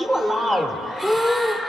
you allowed.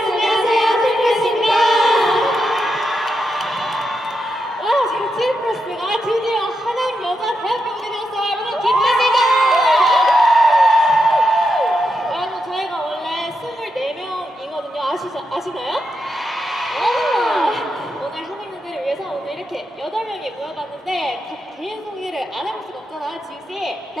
이렇게 8명이 모여봤는데 각 개인 소개를 안 해볼 수가 없잖아, 지우씨. 네,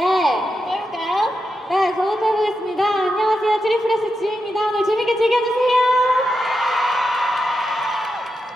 해볼까요? 네, 저부터 해보겠습니다. 안녕하세요, 트리플레스 지우입니다. 오늘 재밌게 즐겨주세요.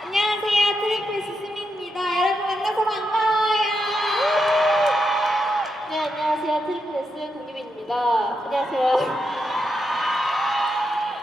안녕하세요. 트리플스 스미입니다. 여러분 만나서 반가워요. 네, 안녕하세요, 트리플레스 공유빈입니다. 안녕하세요.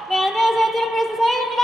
네, 안녕하세요. 트리플스 서인입니다.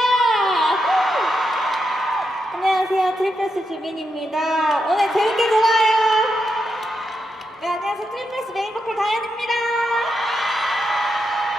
안녕하세요, 트리플레스 주빈입니다. 오늘 재밌게 놀아요. 네, 안녕하세요. 트리플스 메인 보컬 다현입니다.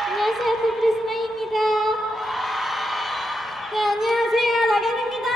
안녕하세요, 트리플레스 마이입니다. 네, 안녕하세요, 나경입니다.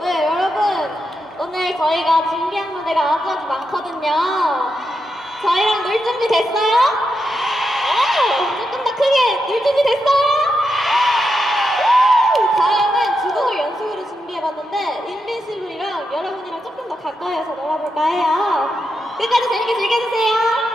네, 여러분. 오늘 저희가 준비한 무대가 아주 아주 많거든요. 저희랑 놀 준비 됐어요? 조금 더 크게 놀 준비 됐어요? 다음은 주곡을 연습으로 준비해봤는데 인빈시블이랑 여러분이랑 조금 더 가까이서 놀아볼까 해요. 끝까지 재밌게 즐겨주세요.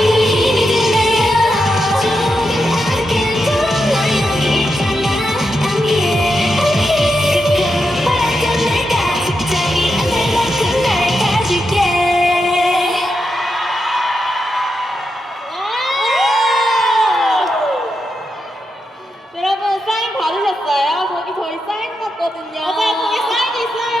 사인 받으셨어요? 저기 저희 사인 받거든요. 맞아요, 거기 사인이 있어요.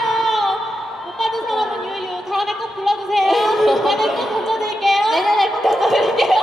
못 받은 사람은 유유. 다음에 꼭 불러주세요. 다음에 꼭 던져드릴게요. 내년에 꼭 던져드릴게요.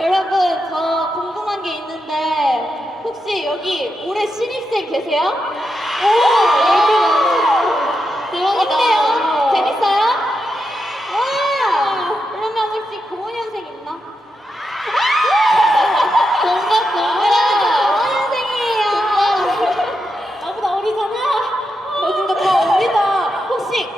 여러분, 저 궁금한 게 있는데 혹시 여기 올해 신입생 계세요? 오, 이렇게 많아요. 대박이다. 어때요? 재밌어요? 네. 와, 그러면 혹시 05년생 있나?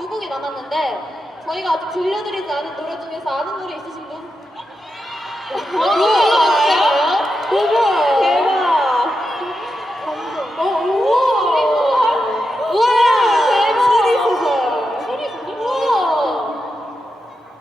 두 곡이 남았는데 저희가 아직 들려드리지 않은 노래 중에서 아는 노래 있으신 분? 어, 누구예요? 누구예요? 대박. 어, 우와. 우와. 대박. 소리 소리. 우와.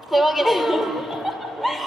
대박이네요.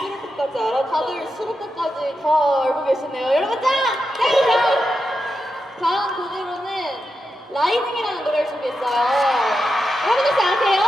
수록곡까지 알아. 다들 수록곡까지 다 알고 계시네요. 여러분 짱! 다음 곡으로는 라이징이라는 노래를 준비했어요. 여러분 혹시 아세요?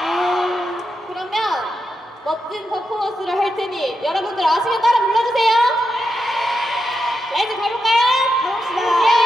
음, 그러면 멋진 퍼포먼스를 할 테니 여러분들 아시면 따라 불러주세요. 라이징 가볼까요? 가봅시다.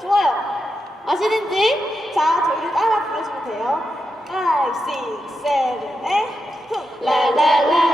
좋아요. 아시는지? 자, 저희를 따라 불러주면 돼요. 5, 6, 7, 8, 라라라라라라라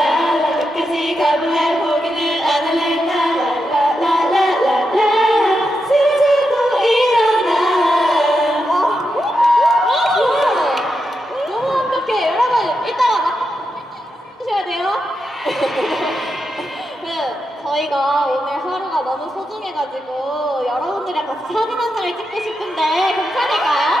너무 소중해가지고 여러분들이랑 같이 사진 한 장을 찍고 싶은데 괜찮을까요?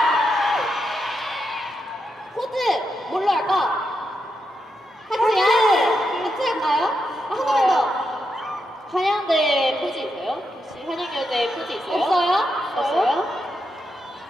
포즈 뭘로 할까? 같이요? 같이 할까요? 아, 하나만 더. 한양대 포즈 있어요? 혹시 한양여대 포즈 있어요? 없어요? 없어요?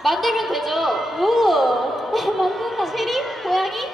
만들면 되죠? 오! 만든다. 체리? 고양이?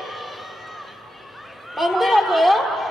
만들어줘요?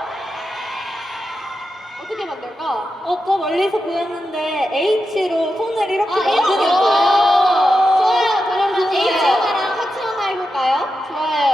어떻게 만들까? 어, 저 멀리서 보였는데 H로 손을 이렇게 아, 이렇게 만드는 좋아요. 거예요. 좋아요. 그러면. H 하나랑 같이 하나 해볼까요? 좋아요.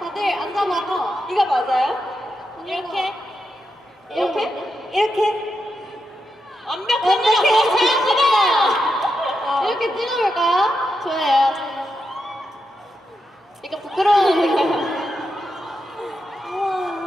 다들 앉아봐요. 이거 맞아요? 이렇게. 이렇게? 이렇게? 완벽합니다. 아. 이렇게 찍어볼까요? 좋아요. 이거 부끄러운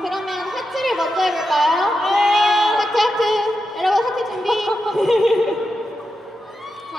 그러면 하트를 먼저 해볼까요? 하트 하트. 여러분 하트 자,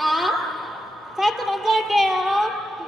자 하트 먼저 할게요.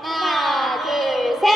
하나, 둘, 셋.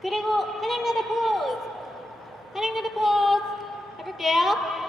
그리고 한행대대 포즈. 한행대대 포즈. 해볼게요.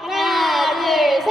하나, 둘, 셋.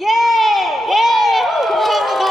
예! 예! 감사합니다.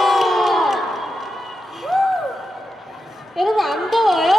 여러분 안 더워요?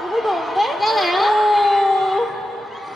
너무 더운데? 괜찮아요?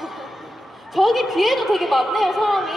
오. 저기 뒤에도 되게 많네요, 사람이.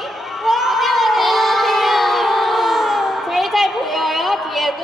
안녕하세요. 저희 잘 보여요, 뒤에도?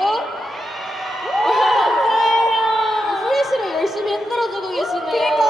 감사해요. 후레쉬로 열심히 흔들어주고 계시네요. 그러니까.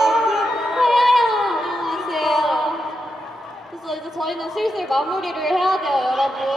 안녕하세요. 그래서 이제 저희는 슬슬 마무리를 해야 돼요, 여러분.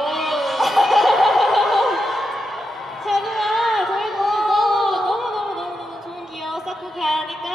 하지만 저희도 너무, 너무, 너무, 너무, 너무 좋은 기억 쌓고 가니까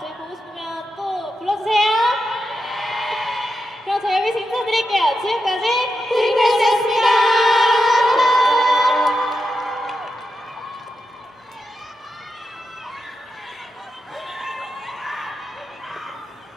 저희 보고 싶으면 또 불러주세요. 그럼 저희 여기서 인사드릴게요. 지금까지 트리플스였습니다.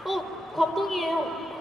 어, 감동이에요.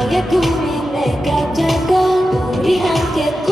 너의 꿈이 내가 되고 우리 함께